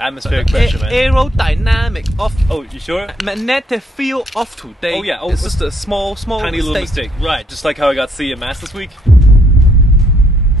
atmospheric pressure, man. aerodynamic of Oh, you sure? magnetic field off today. Oh, yeah, oh, it's just a small, small Tiny little mistake. Right, just like how I got C in math this week.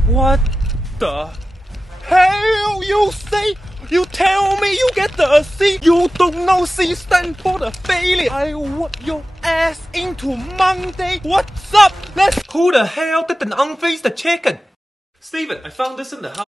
What the hell you say? You tell me you get the C. You don't know C stand for the failure. I want your ass into Monday. What's up? Let's. Who the hell didn't unface the chicken? Steven, I found this in the house.